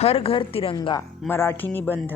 हर घर तिरंगा मराठी निबंध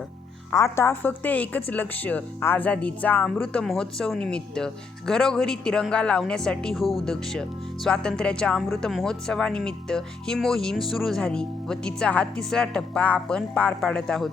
आता फक्त एकच लक्ष आझादीचा अमृत महोत्सव निमित्त. घरोघरी तिरंगा लावण्यासाठी होऊ दक्ष स्वातंत्र्याच्या अमृत महोत्सवानिमित्त ही मोहीम सुरू झाली व तिचा हा तिसरा टप्पा आपण पार पाडत आहोत.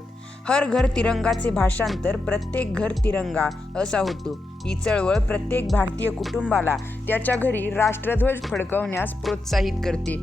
हर घर तिरंगाचे भाषांतर प्रत्येक घर तिरंगा असा होतो. ही चळवळ प्रत्येक भारतीय कुटुंबाला त्याच्या घरी राष्ट्रध्वज फडकवण्यास प्रोत्साहित करते.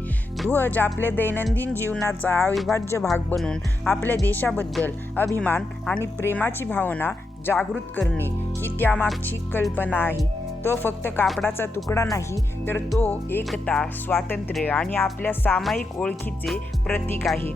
ध्वज आपल्या दैनंदिन जीवनाचा अविभाज्य भाग बनून आपल्या देशाबद्दल अभिमान आणि प्रेमाची भावना जागृत करणे ही त्यामागची कल्पना आहे. तो फक्त कापडाचा तुकडा नाही तर तो एकता स्वातंत्र्य आणि आपल्या सामायिक ओळखीचे प्रतीक आहे.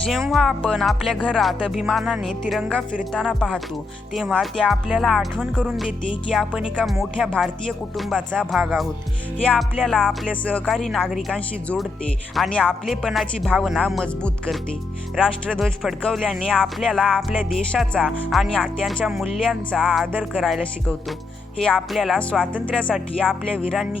जेव्हा आपण आपल्या घरात अभिमानाने तिरंगा फिरताना पाहतो तेव्हा ते आपल्याला आठवण करून देते की आपण एका मोठ्या भारतीय कुटुंबाचा भाग आहोत. हे आपल्याला आपल्या सहकारी नागरिकांशी जोडते आणि आपलेपणाची भावना मजबूत करते. राष्ट्रध्वज फडकवल्याने आपल्याला आपल्या देशाचा आणि त्यांच्या मूल्यांचा आदर करायला शिकवतो. हे आपल्याला स्वातंत्र्यासाठी आपल्या वीरांनी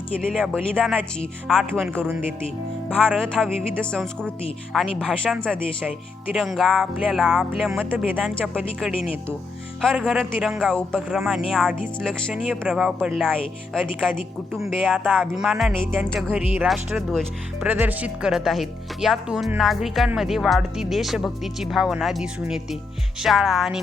केलेल्या बलिदानाची आठवण करून देते. भारत हा विविध संस्कृती आणि भाषांचा देश आहे. तिरंगा आपल्याला आपल्या मतभेदांच्या पलीकडे नेतो. हर घर तिरंगा उपक्रमाने आधीच लक्षणीय प्रभाव पडला आहे. अधिकाधिक कुटुंबे आता अभिमानाने त्यांच्या घरी राष्ट्रध्वज प्रदर्शित करत आहेत. यातून नागरिकांमध्ये वाढती देशभक्तीची भावना दिसून येते. शाळा आणि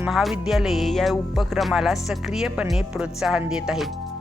महाविद्यालये या उपक्रमाला सक्रियपणे प्रोत्साहन देत आहेत.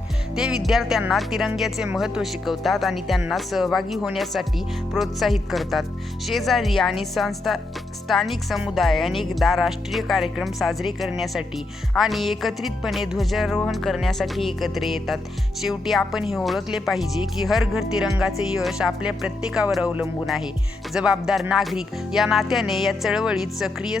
ते विद्यार्थ्यांना तिरंग्याचे महत्त्व शिकवतात आणि त्यांना सहभागी होण्यासाठी प्रोत्साहित करतात. शेजारी आणि संस्था स्थानिक समुदाय अनेकदा राष्ट्रीय कार्यक्रम साजरे करण्यासाठी आणि एकत्रितपणे ध्वजारोहण करण्यासाठी एकत्र येतात. शेवटी आपण हे ओळखले पाहिजे की हर घर तिरंगाचे यश आपल्या प्रत्येकावर अवलंबून आहे. जबाबदार नागरिक या नात्याने या चळवळीत सक्रिय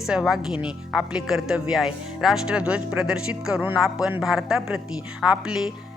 सहभाग घेणे आपले कर्तव्य आहे. राष्ट्रध्वज प्रदर्शित करून आपण भारताप्रती आपले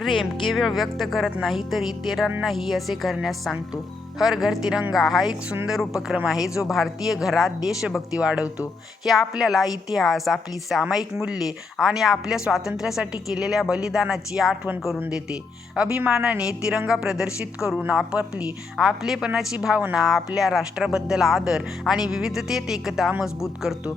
प्रेम केवळ व्यक्त करत नाही तर इतरांनाही असे करण्यास सांगतो. हर घर तिरंगा हा एक सुंदर उपक्रम आहे जो भारतीय घरात देशभक्ती वाढवतो. हे आपल्याला इतिहास आपली सामायिक मूल्ये आणि आपल्या स्वातंत्र्यासाठी केलेल्या बलिदानाची आठवण करून देते. अभिमानाने तिरंगा प्रदर्शित करून आपापली आपलेपणाची भावना आपल्या राष्ट्राबद्दल आदर आणि विविधतेत एकता मजबूत करतो.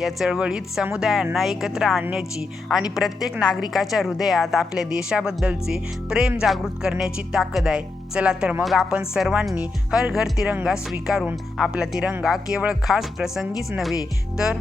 या चळवळीत समुदायांना एकत्र आणण्याची आणि प्रत्येक नागरिकाच्या हृदयात आपल्या देशाबद्दलचे प्रेम जागृत करण्याची ताकद आहे. चला तर मग आपण सर्वांनी हर घर तिरंगा स्वीकारून आपला तिरंगा केवळ खास प्रसंगीच नव्हे तर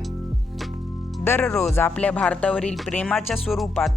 दररोज आपल्या भारतावरील प्रेमाच्या स्वरूपात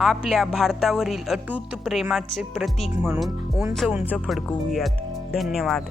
आपल्या भारतावरील अटूट प्रेमाचे प्रतीक म्हणून उंच उंच फडकवूयात. धन्यवाद.